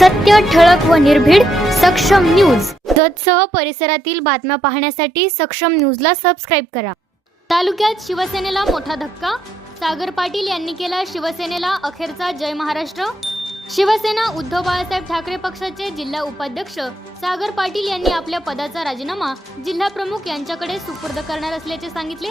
सत्य ठळक व निर्भीड सक्षम न्यूज. जतसह परिसरातील बातम्या पाहण्यासाठी सक्षम न्यूजला सबस्क्राईब करा. तालुक्यात शिवसेनेला मोठा धक्का? सागर पाटील यांनी केला शिवसेनेला अखेरचा जय महाराष्ट्र? शिवसेना उद्धव बाळासाहेब ठाकरे पक्षाचे जिल्हा उपाध्यक्ष सागर पाटील यांनी आपल्या पदाचा राजीनामा जिल्हा प्रमुख यांच्याकडे सुपूर्द करणार असल्याचे सांगितले.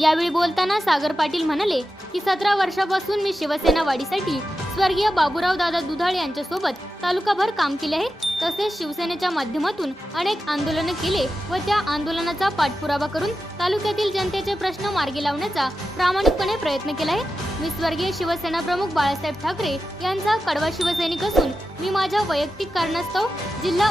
यावेळी बोलताना सागर पाटील म्हणाले की सतरा वर्षापासून मी शिवसेना वाढीसाठी स्वर्गीय बाबूराव दादा दुधाळ यांच्यासोबत तालुकाभर काम केले आहे. तसेच शिवसेनेच्या माध्यमातून अनेक आंदोलनं केले व त्या आंदोलनाचा पाठपुरावा करून तालुक्यातील जनतेचे प्रश्न मार्गी लावण्याचा प्रामाणिकपणे प्रयत्न केला आहे. मी स्वर्गीय शिवसेना प्रमुख बाळासाहेब ठाकरे यांचा कडवा शिवसैनिक असून मी माझ्या वैयक्तिक कारणास्तव जिल्हा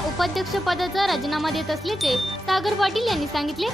उपाध्यक्ष पदाचा राजीनामा देत असल्याचे सागर पाटील यांनी सांगितले.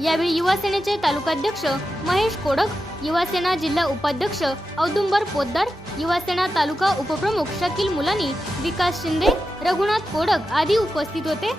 यावेळी युवासेनेचे तालुकाध्यक्ष महेश कोडक युवासेना जिल्हा उपाध्यक्ष औदुंबर पोद्दार युवासेना तालुका उपप्रमुख शकील मुलानी विकास शिंदे रघुनाथ कोडक आदी उपस्थित होते.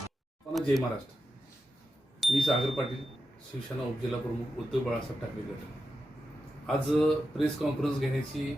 जय महाराष्ट्र. मी सागर पाटील शिवसेना उपजिल्हा प्रमुख उद्धव बाळासाहेब ठाकरे गट. आज प्रेस कॉन्फरन्स घेण्याची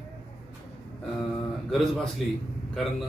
गरज भासली कारण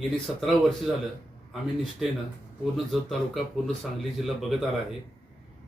गेली सतरा वर्ष झालं आम्ही निष्ठेनं पूर्ण जत तालुका पूर्ण सांगली जिल्हा बघत आला आहे.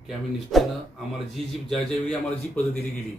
की आम्ही निष्ठेनं आम्हाला जी जी ज्या ज्यावेळी आम्हाला जी पदं दिली गेली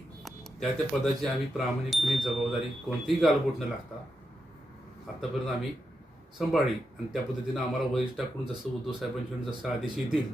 त्या त्या पदाची आम्ही प्रामाणिकपणे जबाबदारी कोणतीही गालबोट न लागता आतापर्यंत आम्ही सांभाळली. आणि त्या पद्धतीनं आम्हाला वरिष्ठाकडून जसं उद्धव साहेबांकडून जसं आदेश येतील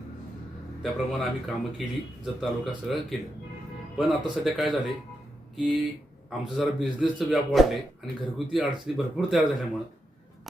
त्याप्रमाणे आम्ही कामं केली जर तालुका सगळं केलं. पण आता सध्या काय झाले की आमचं जरा बिझनेसचं व्याप वाढले आणि घरगुती अडचणी भरपूर तयार झाल्यामुळं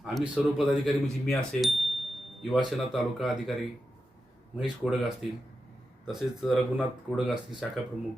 आम्ही सर्व पदाधिकारी म्हणजे मी असेल युवासेना तालुका अधिकारी महेश कोडक असतील तसेच रघुनाथ कोडग असतील शाखा प्रमुख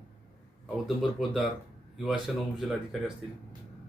औदंबर पोद्दार युवासेना उपजिल्हा अधिकारी असतील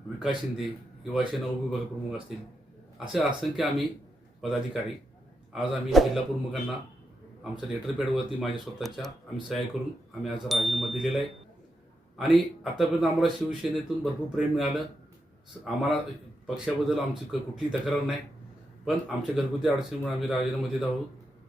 विकास शिंदे युवासेना उपविभाग प्रमुख असतील असे असंख्य आम्ही पदाधिकारी आज आम्ही जिल्हा प्रमुखांना आमच्या लेटर पॅडवरती माझ्या स्वतःच्या आम्ही सह्या करून आम्ही आज राजीनामा दिलेला आहे. आणि आतापर्यंत आम्हाला शिवसेनेतून भरपूर प्रेम मिळालं. स- आम्हाला पक्षाबद्दल आमची क- कुठली तक्रार नाही. पण आमच्या घरगुती अडचणीमुळे आम्ही राजीनामा देत आहोत.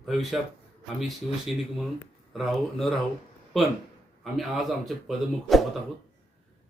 भविष्यात आम्ही शिवसैनिक म्हणून राहू न राहू पण आम्ही आज आमचे पदमुक्त होत आहोत.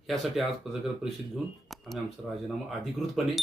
ह्यासाठी आज पत्रकार परिषद घेऊन आम्ही आमचा राजीनामा अधिकृतपणे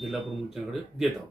जिल्हा प्रमुखांकडे देत आहोत.